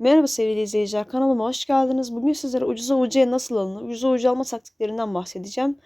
Merhaba sevgili izleyiciler, kanalıma hoş geldiniz. Bugün sizlere ucuza UC nasıl alınır, ucuza UC alma taktiklerinden bahsedeceğim.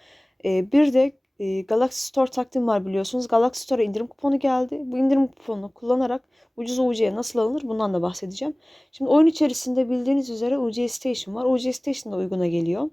Ee, bir de e, Galaxy Store taktiğim var biliyorsunuz. Galaxy Store'a indirim kuponu geldi. Bu indirim kuponunu kullanarak ucuza UC nasıl alınır bundan da bahsedeceğim. Şimdi oyun içerisinde bildiğiniz üzere UC Station var. UC Station da uyguna geliyor.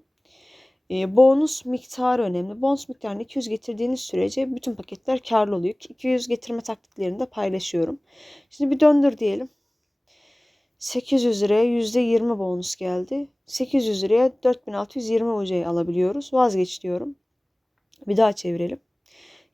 Ee, bonus miktarı önemli. Bonus miktarını 200 getirdiğiniz sürece bütün paketler karlı oluyor. 200 getirme taktiklerini de paylaşıyorum. Şimdi bir döndür diyelim. 800 liraya %20 bonus geldi. 800 liraya 4620 UC alabiliyoruz. Vazgeç diyorum. Bir daha çevirelim.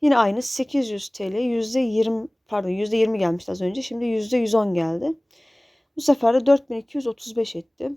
Yine aynı 800 TL %20 pardon %20 gelmişti az önce. Şimdi %110 geldi. Bu sefer de 4235 etti.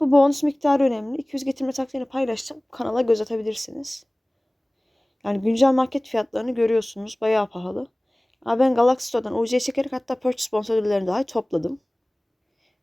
Bu bonus miktarı önemli. 200 getirme taktiğini paylaştım. Kanala göz atabilirsiniz. Yani güncel market fiyatlarını görüyorsunuz. Bayağı pahalı. Ama ben Galaxy Store'dan UC çekerek hatta purchase sponsorlarını dahi topladım.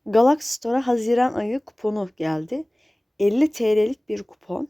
Galaxy Store'a Haziran ayı kuponu geldi. 50 TL'lik bir kupon.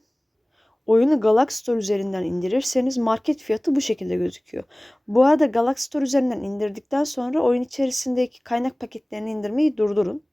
Oyunu Galaxy Store üzerinden indirirseniz market fiyatı bu şekilde gözüküyor. Bu arada Galaxy Store üzerinden indirdikten sonra oyun içerisindeki kaynak paketlerini indirmeyi durdurun.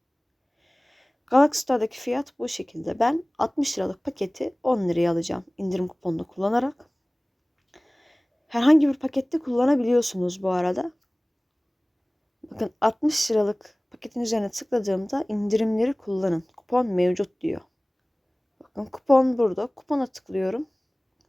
Galaxy Store'daki fiyat bu şekilde. Ben 60 liralık paketi 10 liraya alacağım indirim kuponunu kullanarak. Herhangi bir pakette kullanabiliyorsunuz bu arada. Bakın 60 liralık paketin üzerine tıkladığımda indirimleri kullanın. Kupon mevcut diyor. Bakın kupon burada. Kupona tıklıyorum.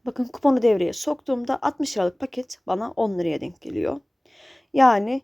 Bakın kuponu devreye soktuğumda 60 liralık paket bana 10 liraya denk geliyor. Yani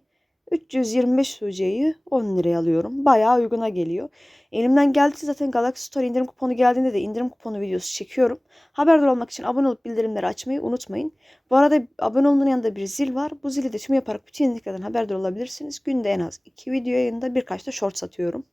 325 UC'yi 10 liraya alıyorum. Bayağı uyguna geliyor. Elimden geldiyse zaten Galaxy Store indirim kuponu geldiğinde de indirim kuponu videosu çekiyorum. Haberdar olmak için abone olup bildirimleri açmayı unutmayın. Bu arada abone olmanın yanında bir zil var. Bu zili de tüm yaparak bütün yeniliklerden haberdar olabilirsiniz. Günde en az 2 video yayında birkaç da short satıyorum.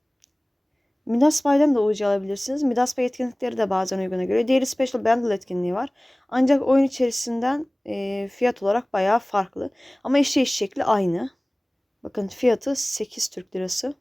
Midas Pay'dan da UC alabilirsiniz. Midas Pay etkinlikleri de bazen uyguna göre. Daily Special Bundle etkinliği var. Ancak oyun içerisinden e, fiyat olarak bayağı farklı. Ama işleyiş şekli aynı. Bakın fiyatı 8 Türk Lirası.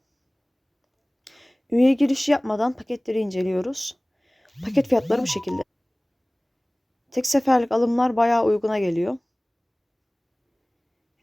Üye girişi yapmadan paketleri inceliyoruz. Paket fiyatları bu şekilde. Tek seferlik alımlar bayağı uyguna geliyor.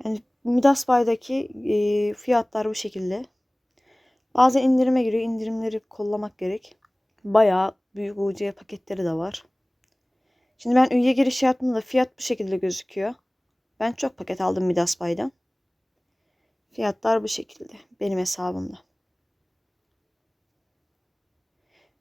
Yani Midas Bay'daki e, fiyatlar bu şekilde. Bazen indirime giriyor. İndirimleri kollamak gerek. Bayağı büyük UC paketleri de var. Şimdi ben üye giriş yaptığımda fiyat bu şekilde gözüküyor. Ben çok paket aldım Midas Bay'dan. Fiyatlar bu şekilde benim hesabımda.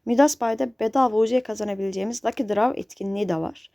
Midas Bay'da bedava UC kazanabileceğimiz Lucky Draw etkinliği de var.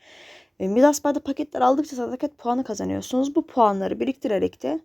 E, Midas Bay'da paketler aldıkça sadakat puanı kazanıyorsunuz. Bu puanları biriktirerek de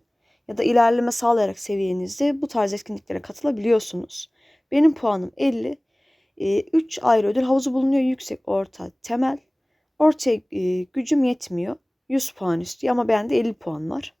ya da ilerleme sağlayarak seviyenizde bu tarz etkinliklere katılabiliyorsunuz. Benim puanım 50. 3 e, ayrı ödül havuzu bulunuyor. Yüksek, orta, temel. Ortaya e, gücüm yetmiyor. 100 puan üstü ama bende 50 puan var.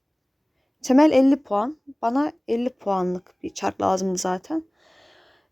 Temel 50 puan. Bana 50 puanlık bir çark lazımdı zaten.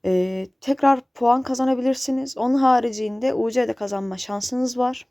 Ee, tekrar puan kazanabilirsiniz. Onun haricinde UC'de kazanma şansınız var.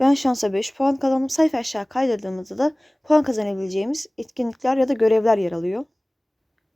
Ben şansa 5 puan kazandım. Sayfa aşağı kaydırdığımızda da puan kazanabileceğimiz etkinlikler ya da görevler yer alıyor.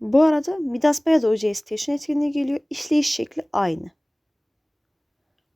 Bu arada Midas Bey'e de UC Station etkinliği geliyor. İşleyiş şekli aynı.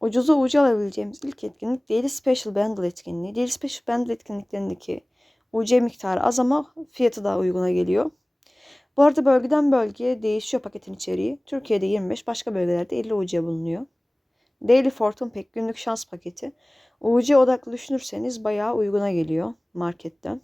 Ucuza ucu alabileceğimiz ilk etkinlik Daily Special Bundle etkinliği. Daily Special Bundle etkinliklerindeki UC miktarı az ama fiyatı daha uyguna geliyor. Bu arada bölgeden bölgeye değişiyor paketin içeriği. Türkiye'de 25, başka bölgelerde 50 UC bulunuyor. Daily Fortune Pack günlük şans paketi. UC odaklı düşünürseniz bayağı uyguna geliyor marketten.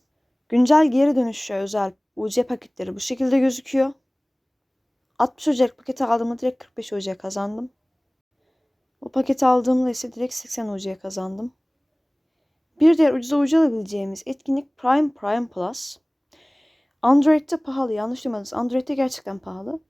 Güncel geri dönüşe özel UC paketleri bu şekilde gözüküyor. 60 Ocak paketi aldığımda direkt 45 UC kazandım. Bu paketi aldığımda ise direkt 80 UC kazandım. Bir diğer ucuza ucu alabileceğimiz etkinlik Prime Prime Plus. Android'de pahalı. Yanlış duymadınız. Android'de gerçekten pahalı.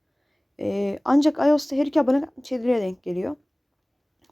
Ee, ancak iOS'ta her iki abone çevreye denk geliyor.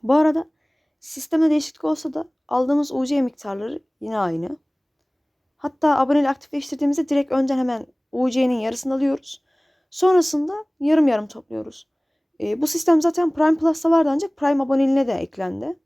Bu arada sisteme değişiklik olsa da aldığımız UC miktarları yine aynı. Hatta aboneliği aktifleştirdiğimizde direkt önden hemen UC'nin yarısını alıyoruz. Sonrasında yarım yarım topluyoruz. E, bu sistem zaten Prime Plus'ta vardı ancak Prime aboneliğine de eklendi.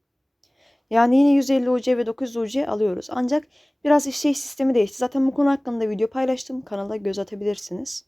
Yani yine 150 UC ve 900 UC alıyoruz. Ancak biraz işleyiş sistemi değişti. Zaten bu konu hakkında video paylaştım. Kanala göz atabilirsiniz.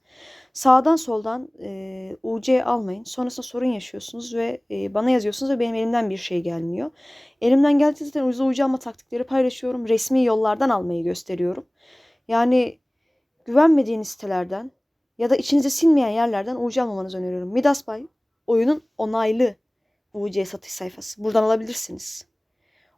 Sağdan soldan e, UC almayın. Sonrasında sorun yaşıyorsunuz ve e, bana yazıyorsunuz ve benim elimden bir şey gelmiyor. Elimden geldiği zaten ucuza UC alma taktikleri paylaşıyorum. Resmi yollardan almayı gösteriyorum. Yani güvenmediğiniz sitelerden ya da içinize sinmeyen yerlerden UC almamanızı öneriyorum. Midas Buy oyunun onaylı UC satış sayfası. Buradan alabilirsiniz.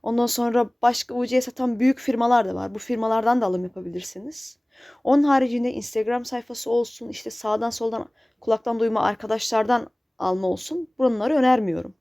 Ondan sonra başka UC satan büyük firmalar da var. Bu firmalardan da alım yapabilirsiniz. Onun haricinde Instagram sayfası olsun, işte sağdan soldan kulaktan duyma arkadaşlardan alma olsun. Bunları önermiyorum.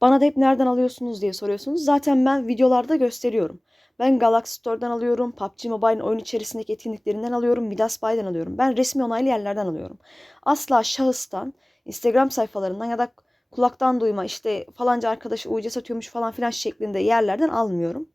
Bana da hep nereden alıyorsunuz diye soruyorsunuz. Zaten ben videolarda gösteriyorum. Ben Galaxy Store'dan alıyorum, PUBG Mobile'in oyun içerisindeki etkinliklerinden alıyorum, Midas Buy'dan alıyorum. Ben resmi onaylı yerlerden alıyorum. Asla şahıstan, Instagram sayfalarından ya da kulaktan duyma işte falanca arkadaşı UC satıyormuş falan filan şeklinde yerlerden almıyorum.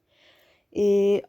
Ee,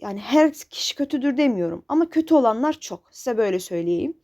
yani her kişi kötüdür demiyorum ama kötü olanlar çok. Size böyle söyleyeyim.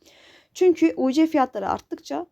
Çünkü UC fiyatları arttıkça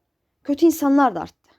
kötü insanlar da arttı.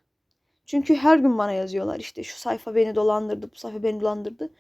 Çünkü her gün bana yazıyorlar işte şu sayfa beni dolandırdı, bu sayfa beni dolandırdı.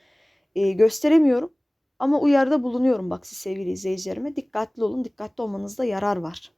Ee, gösteremiyorum ama uyarıda bulunuyorum bak siz sevgili izleyicilerime. Dikkatli olun, dikkatli olmanızda yarar var.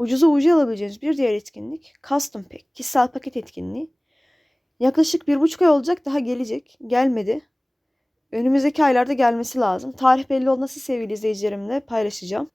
Ucuza UC alabileceğiniz bir diğer etkinlik Custom Pack, kişisel paket etkinliği. Yaklaşık bir buçuk ay olacak daha gelecek. Gelmedi. Önümüzdeki aylarda gelmesi lazım. Tarih belli siz sevgili izleyicilerimle paylaşacağım.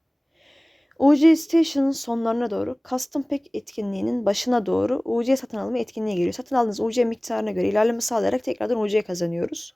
UC Station'ın sonlarına doğru Custom Pack etkinliğinin başına doğru UC satın alımı etkinliğe giriyor. Satın aldığınız UC miktarına göre ilerleme sağlayarak tekrardan UC kazanıyoruz.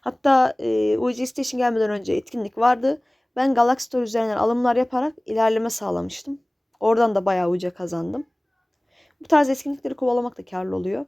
Hatta e, UC Station gelmeden önce etkinlik vardı. Ben Galaxy Store üzerinden alımlar yaparak ilerleme sağlamıştım. Oradan da bayağı UC kazandım. Bu tarz etkinlikleri kovalamak da karlı oluyor.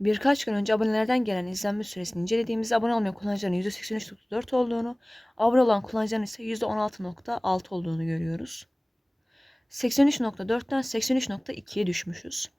Birkaç gün önce abonelerden gelen izlenme süresini incelediğimizde abone olmayan kullanıcıların %83.4 olduğunu, abone olan kullanıcıların ise %16.6 olduğunu görüyoruz. 83.4'ten 83.2'ye düşmüşüz.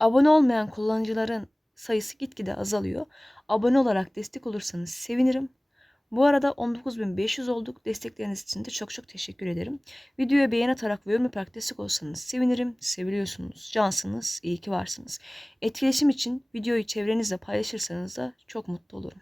Abone olmayan kullanıcıların sayısı gitgide azalıyor. Abone olarak destek olursanız sevinirim. Bu arada 19.500 olduk. Destekleriniz için de çok çok teşekkür ederim. Videoya beğen atarak ve yorum yaparak destek olsanız sevinirim. Seviliyorsunuz, cansınız, iyi ki varsınız. Etkileşim için videoyu çevrenizle paylaşırsanız da çok mutlu olurum.